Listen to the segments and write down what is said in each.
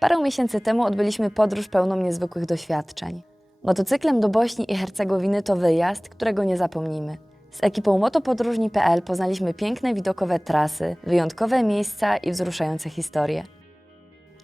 Parę miesięcy temu odbyliśmy podróż pełną niezwykłych doświadczeń. Motocyklem do Bośni i Hercegowiny to wyjazd, którego nie zapomnimy. Z ekipą motopodróżni.pl poznaliśmy piękne widokowe trasy, wyjątkowe miejsca i wzruszające historie.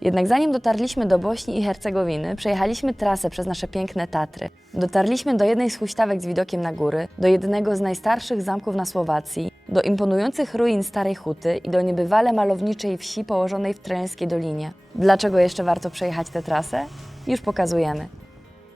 Jednak zanim dotarliśmy do Bośni i Hercegowiny, przejechaliśmy trasę przez nasze piękne Tatry. Dotarliśmy do jednej z huśtawek z widokiem na góry, do jednego z najstarszych zamków na Słowacji, do imponujących ruin Starej Huty i do niebywale malowniczej wsi położonej w Trojańskiej Dolinie. Dlaczego jeszcze warto przejechać tę trasę? Już pokazujemy.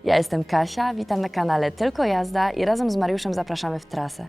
Ja jestem Kasia, witam na kanale Tylko Jazda i razem z Mariuszem zapraszamy w trasę.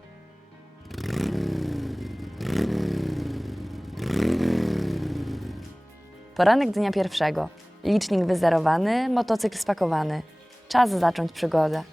Poranek dnia pierwszego. Licznik wyzerowany, motocykl spakowany. Czas zacząć przygodę.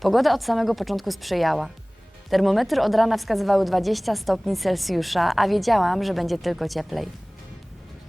Pogoda od samego początku sprzyjała. Termometry od rana wskazywały 20 stopni Celsjusza, a wiedziałam, że będzie tylko cieplej.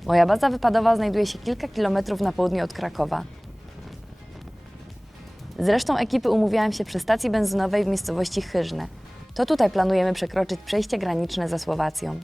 Moja baza wypadowa znajduje się kilka kilometrów na południe od Krakowa. Z resztą ekipy umówiłam się przy stacji benzynowej w miejscowości Chyżne. To tutaj planujemy przekroczyć przejście graniczne ze Słowacją.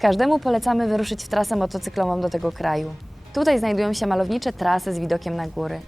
Każdemu polecamy wyruszyć w trasę motocyklową do tego kraju. Tutaj znajdują się malownicze trasy z widokiem na góry.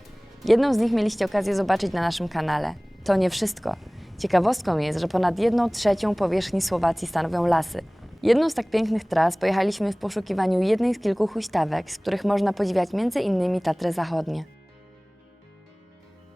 Jedną z nich mieliście okazję zobaczyć na naszym kanale. To nie wszystko. Ciekawostką jest, że ponad jedną trzecią powierzchni Słowacji stanowią lasy. Jedną z tak pięknych tras pojechaliśmy w poszukiwaniu jednej z kilku huśtawek, z których można podziwiać m.in. Tatry Zachodnie.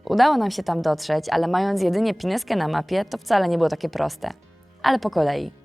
Udało nam się tam dotrzeć, ale mając jedynie pineskę na mapie, to wcale nie było takie proste. Ale po kolei.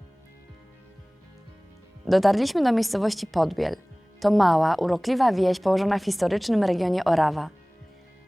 Dotarliśmy do miejscowości Podbiel. To mała, urokliwa wieś położona w historycznym regionie Orawa.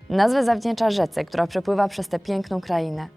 Nazwę zawdzięcza rzece, która przepływa przez tę piękną krainę.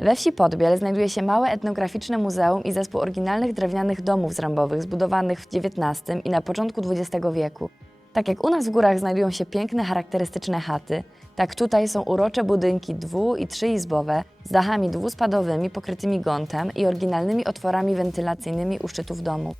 We wsi Podbiel znajduje się małe etnograficzne muzeum i zespół oryginalnych drewnianych domów zrębowych zbudowanych w XIX i na początku XX wieku. Tak jak u nas w górach znajdują się piękne, charakterystyczne chaty, tak tutaj są urocze budynki dwu- i trzyizbowe z dachami dwuspadowymi pokrytymi gątem i oryginalnymi otworami wentylacyjnymi u szczytów domu.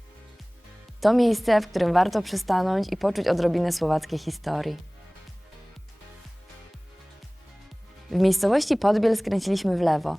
To miejsce, w którym warto przystanąć i poczuć odrobinę słowackiej historii. W miejscowości Podbiel skręciliśmy w lewo.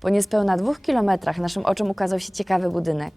Po niespełna dwóch kilometrach naszym oczom ukazał się ciekawy budynek.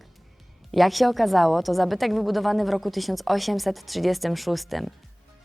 Jak się okazało, to zabytek wybudowany w roku 1836.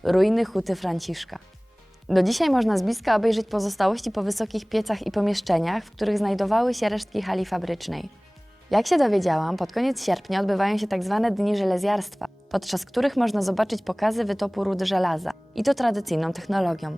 Ruiny Huty Franciszka. Do dzisiaj można z bliska obejrzeć pozostałości po wysokich piecach i pomieszczeniach, w których znajdowały się resztki hali fabrycznej. Jak się dowiedziałam, pod koniec sierpnia odbywają się tzw. Dni Żelezjarstwa, podczas których można zobaczyć pokazy wytopu rud żelaza i to tradycyjną technologią.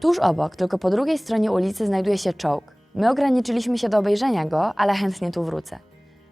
Tuż obok, tylko po drugiej stronie ulicy, znajduje się czołg. My ograniczyliśmy się do obejrzenia go, ale chętnie tu wrócę.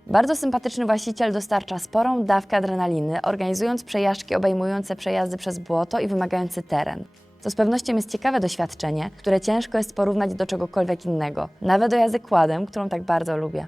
Bardzo sympatyczny właściciel dostarcza sporą dawkę adrenaliny, organizując przejażdżki obejmujące przejazdy przez błoto i wymagający teren. To z pewnością jest ciekawe doświadczenie, które ciężko jest porównać do czegokolwiek innego, nawet do jazdy kładem, którą tak bardzo lubię.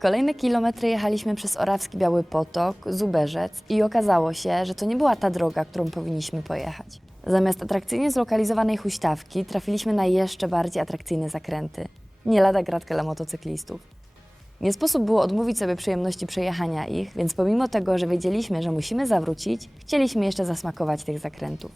Kolejne kilometry jechaliśmy przez Orawski Biały Potok, Zuberzec i okazało się, że to nie była ta droga, którą powinniśmy pojechać. Zamiast atrakcyjnie zlokalizowanej huśtawki trafiliśmy na jeszcze bardziej atrakcyjne zakręty. Nie lada gratka dla motocyklistów. Nie sposób było odmówić sobie przyjemności przejechania ich, więc pomimo tego, że wiedzieliśmy, że musimy zawrócić, chcieliśmy jeszcze zasmakować tych zakrętów.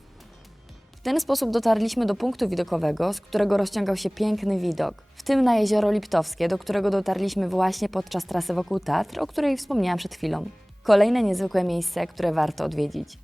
W ten sposób dotarliśmy do punktu widokowego, z którego rozciągał się piękny widok, w tym na jezioro Liptowskie, do którego dotarliśmy właśnie podczas trasy wokół Tatr, o której wspomniałam przed chwilą. Kolejne niezwykłe miejsce, które warto odwiedzić.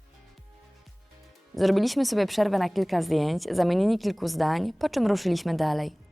Zrobiliśmy sobie przerwę na kilka zdjęć, zamienieni kilku zdań, po czym ruszyliśmy dalej.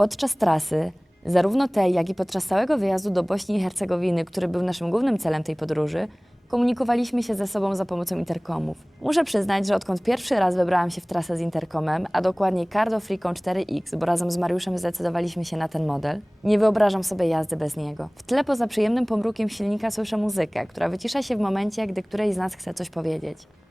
Podczas trasy, zarówno tej, jak i podczas całego wyjazdu do Bośni i Hercegowiny, który był naszym głównym celem tej podróży, komunikowaliśmy się ze sobą za pomocą interkomów. Muszę przyznać, że odkąd pierwszy raz wybrałam się w trasę z interkomem, a dokładniej Cardo Freecon 4X, bo razem z Mariuszem zdecydowaliśmy się na ten model, nie wyobrażam sobie jazdy bez niego. W tle poza przyjemnym pomrukiem silnika słyszę muzykę, która wycisza się w momencie, gdy któreś z nas chce coś powiedzieć.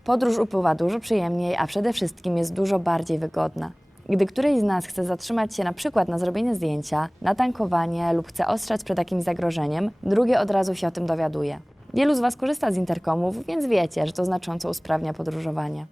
Podróż upływa dużo przyjemniej, a przede wszystkim jest dużo bardziej wygodna. Gdy któryś z nas chce zatrzymać się na przykład na zrobienie zdjęcia, na tankowanie lub chce ostrzec przed jakimś zagrożeniem, drugie od razu się o tym dowiaduje. Wielu z Was korzysta z interkomów, więc wiecie, że to znacząco usprawnia podróżowanie.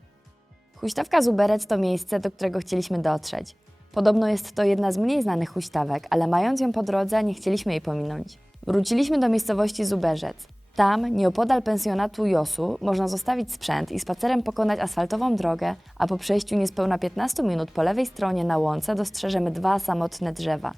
Huśtawka Zuberec to miejsce, do którego chcieliśmy dotrzeć. Podobno jest to jedna z mniej znanych huśtawek, ale mając ją po drodze, nie chcieliśmy jej pominąć. Wróciliśmy do miejscowości Zuberzec. Tam, nieopodal pensjonatu Josu, można zostawić sprzęt i spacerem pokonać asfaltową drogę, a po przejściu niespełna 15 minut po lewej stronie na łące dostrzeżemy dwa samotne drzewa.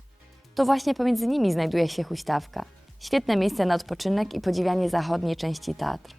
To właśnie pomiędzy nimi znajduje się huśtawka. Świetne miejsce na odpoczynek i podziwianie zachodniej części Tatr.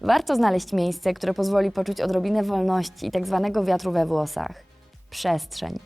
Warto znaleźć miejsce, które pozwoli poczuć odrobinę wolności i tak zwanego wiatru we włosach. Przestrzeń.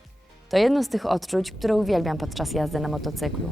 To jedno z tych odczuć, które uwielbiam podczas jazdy na motocyklu.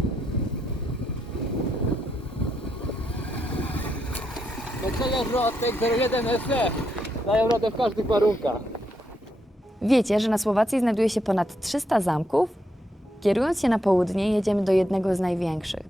Rotek 01 SE dają radę w każdych warunkach. Wiecie, że na Słowacji znajduje się ponad 300 zamków? Kierując się na południe, jedziemy do jednego z największych.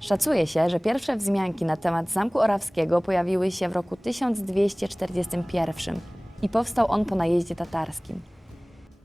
Szacuje się, że pierwsze wzmianki na temat Zamku Orawskiego pojawiły się w roku 1241 i powstał on po najeździe tatarskim.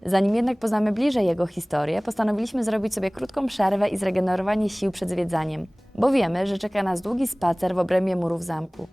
Zanim jednak poznamy bliżej jego historię, postanowiliśmy zrobić sobie krótką przerwę i zregenerowanie sił przed zwiedzaniem, bo wiemy, że czeka nas długi spacer w obrębie murów zamku.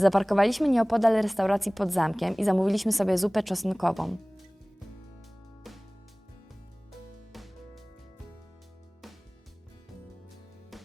Zaparkowaliśmy nieopodal restauracji pod zamkiem i zamówiliśmy sobie zupę czosnkową.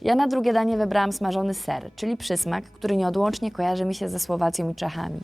Ja na drugie danie wybrałam smażony ser, czyli przysmak, który nieodłącznie kojarzy mi się ze Słowacją i Czechami.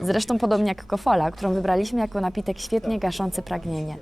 Zresztą podobnie jak kofola, którą wybraliśmy jako napitek świetnie gaszący pragnienie.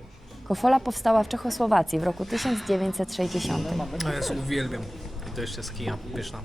Kofola powstała w Czechosłowacji w roku 1960. No ja uwielbiam. To jeszcze z kija, pyszna.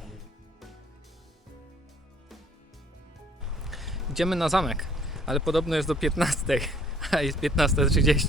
Idziemy na zamek, ale podobno jest do 15, a jest 15.30.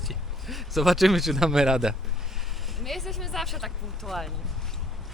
Zobaczymy, czy damy radę. My jesteśmy zawsze tak punktualni.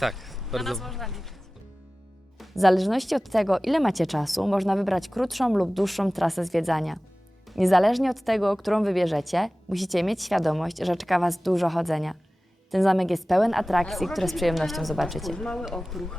Tak, Na bardzo. nas można liczyć. W zależności od tego, ile macie czasu, można wybrać krótszą lub dłuższą trasę zwiedzania. Niezależnie od tego, którą wybierzecie, musicie mieć świadomość, że czeka Was dużo chodzenia. Ten zamek jest pełen atrakcji, które z przyjemnością zobaczycie. Mały okruch.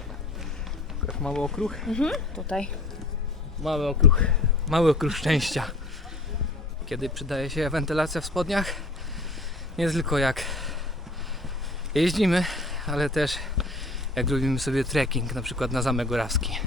Mały okruch? Tutaj. Mały okruch. Mały okruch szczęścia. Kiedy przydaje się wentylacja w spodniach, nie tylko jak jeździmy, ale też jak robimy sobie trekking, na przykład na Zamek Orawski.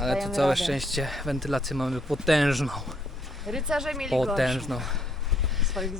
Ale to całe szczęście wentylację mamy potężną, Rycerze mieli potężną.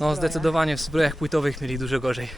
No zdecydowanie w zbrojach płytowych mieli dużo gorzej.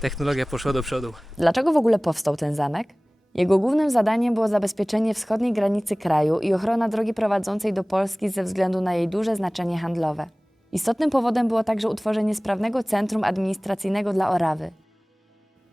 Technologia poszła do przodu. Dlaczego w ogóle powstał ten zamek? Jego głównym zadaniem było zabezpieczenie wschodniej granicy kraju i ochrona drogi prowadzącej do Polski ze względu na jej duże znaczenie handlowe. Istotnym powodem było także utworzenie sprawnego centrum administracyjnego dla Orawy.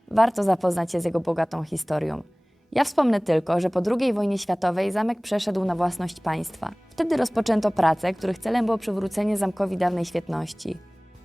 Warto zapoznać się z jego bogatą historią. Ja wspomnę tylko, że po II wojnie światowej zamek przeszedł na własność państwa. Wtedy rozpoczęto prace, których celem było przywrócenie zamkowi dawnej świetności.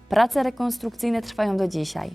Prace rekonstrukcyjne trwają do dzisiaj.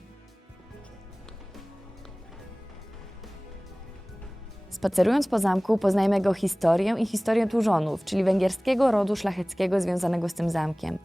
Spacerując po zamku, poznajemy jego historię i historię Turzonów, czyli węgierskiego rodu szlacheckiego związanego z tym zamkiem.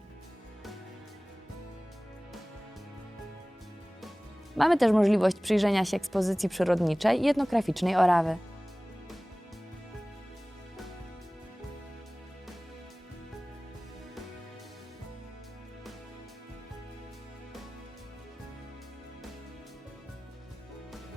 Mamy też możliwość przyjrzenia się ekspozycji przyrodniczej i etnograficznej Orawy.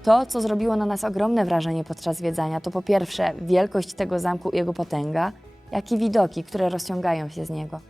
To, co zrobiło na nas ogromne wrażenie podczas zwiedzania, to po pierwsze wielkość tego zamku i jego potęga, jak i widoki, które rozciągają się z niego.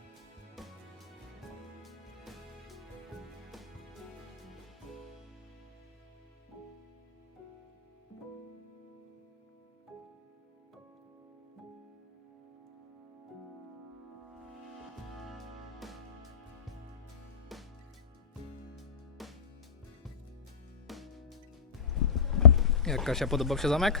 Kasia podobał się zamek?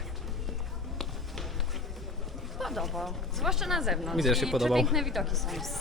Podobał. Zwłaszcza na zewnątrz. Mi też się I podobał. Przepiękne widoki są z,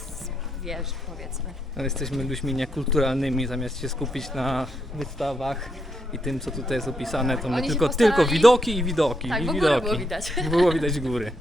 z wież, powiedzmy. Ale jesteśmy ludźmi niekulturalnymi, zamiast się skupić na wystawach i tym, co tutaj jest opisane, to my Oni się tylko, postarali- tylko widoki i widoki. Tak, i bo góry widoki. było widać. Było widać góry,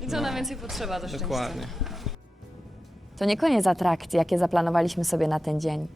I co nam więcej potrzeba do szczęścia? dokładnie. To nie koniec atrakcji, jakie zaplanowaliśmy sobie na ten dzień.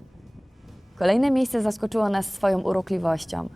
Kolejne miejsce zaskoczyło nas swoją urokliwością.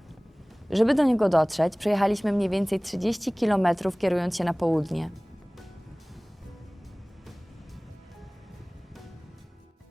Żeby do niego dotrzeć, przejechaliśmy mniej więcej 30 km kierując się na południe.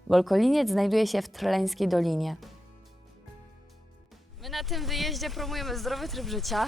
Wolkoliniec znajduje się w Troleńskiej Dolinie. My na tym wyjeździe promujemy zdrowy tryb życia.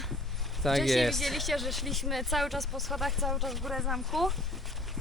Tak Wcześniej jest. widzieliście, że szliśmy cały czas po schodach, cały czas w górę zamku,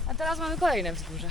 a teraz mamy kolejne wzgórze.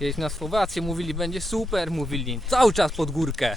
jeździć na Słowację, mówili będzie super, mówili cały czas pod górkę.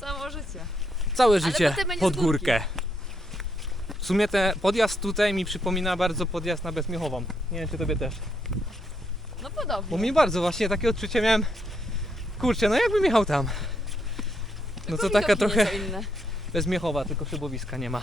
Samo życie. Całe życie potem będzie pod z górki. górkę. W sumie ten podjazd tutaj mi przypomina bardzo podjazd na Bezmiechową. Nie wiem czy tobie też. No podobnie. Bo mi bardzo właśnie takie odczucie miałem. Kurczę, no jakbym jechał tam. No to taka widoki trochę nieco inne. Bezmiechowa, tylko szybowiska nie ma.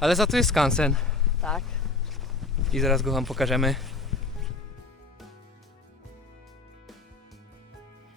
Ale za to jest skansen Tak. i zaraz go wam pokażemy.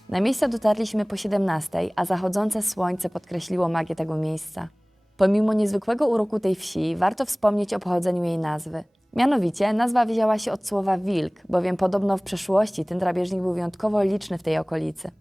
Na miejsce dotarliśmy po 17, a zachodzące słońce podkreśliło magię tego miejsca. Pomimo niezwykłego uroku tej wsi, warto wspomnieć o pochodzeniu jej nazwy. Mianowicie nazwa wzięła się od słowa wilk, bowiem podobno w przeszłości ten drapieżnik był wyjątkowo liczny w tej okolicy.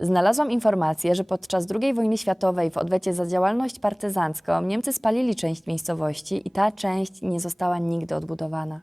Znalazłam informację, że podczas II wojny światowej w odwecie za działalność partyzancką Niemcy spalili część miejscowości i ta część nie została nigdy odbudowana.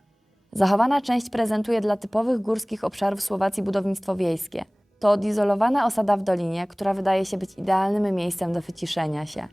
Zachowana część prezentuje dla typowych górskich obszarów Słowacji budownictwo wiejskie. To odizolowana osada w dolinie, która wydaje się być idealnym miejscem do wyciszenia się.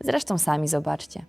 Zresztą sami zobaczcie.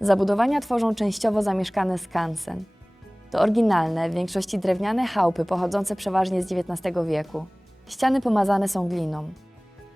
Zabudowania tworzą częściowo zamieszkany skansen. To oryginalne, w większości drewniane chałupy pochodzące przeważnie z XIX wieku. Ściany pomazane są gliną.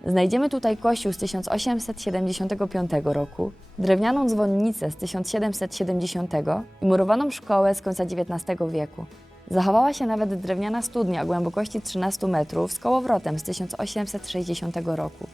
Znajdziemy tutaj kościół z 1875 roku, drewnianą dzwonnicę z 1770 i murowaną szkołę z końca XIX wieku. Zachowała się nawet drewniana studnia o głębokości 13 metrów z kołowrotem z 1860 roku.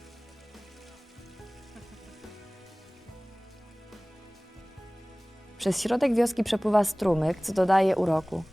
Przez środek wioski przepływa strumyk, co dodaje uroku.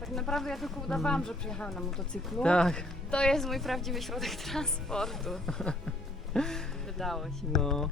Tak naprawdę ja tylko udawałam, że przyjechałam na motocyklu. Tak, To jest mój prawdziwy środek transportu. Wydało się. no.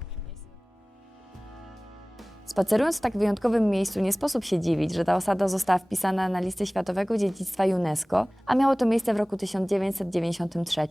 Spacerując w tak wyjątkowym miejscu, nie sposób się dziwić, że ta osada została wpisana na listę Światowego Dziedzictwa UNESCO, a miało to miejsce w roku 1993.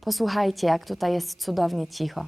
Posłuchajcie, jak tutaj jest cudownie cicho.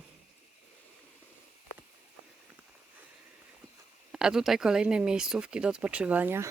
A tutaj kolejne miejscówki do odpoczywania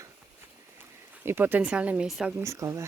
i potencjalne miejsca ogniskowe.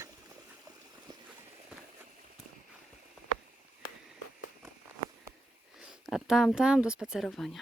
A tam, tam do spacerowania.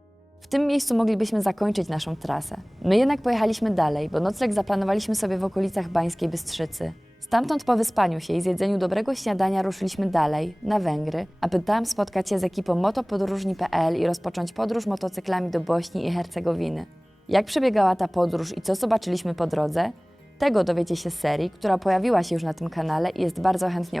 W tym miejscu moglibyśmy zakończyć naszą trasę. My jednak pojechaliśmy dalej, bo nocleg zaplanowaliśmy sobie w okolicach Bańskiej Bystrzycy. Stamtąd po wyspaniu się i zjedzeniu dobrego śniadania ruszyliśmy dalej, na Węgry, aby tam spotkać się z ekipą motopodróżni.pl i rozpocząć podróż motocyklami do Bośni i Hercegowiny. Jak przebiegała ta podróż i co zobaczyliśmy po drodze, tego dowiecie się z serii, która pojawiła się już na tym kanale i jest bardzo chętnie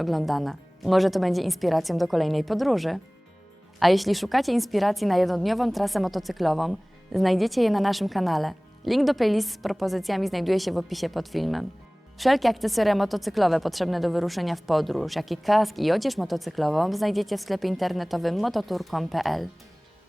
oglądana. Może to będzie inspiracją do kolejnej podróży? A jeśli szukacie inspiracji na jednodniową trasę motocyklową, znajdziecie je na naszym kanale. Link do playlist z propozycjami znajduje się w opisie pod filmem. Wszelkie akcesoria motocyklowe potrzebne do wyruszenia w podróż, jak i kask i odzież motocyklową znajdziecie w sklepie internetowym mototour.pl.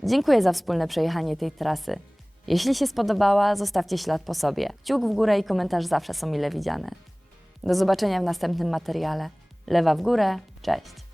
Dziękuję za wspólne przejechanie tej trasy. Jeśli się spodobała, zostawcie ślad po sobie. Kciuk w górę i komentarz zawsze są mile widziane. Do zobaczenia w następnym materiale. Lewa w górę, cześć!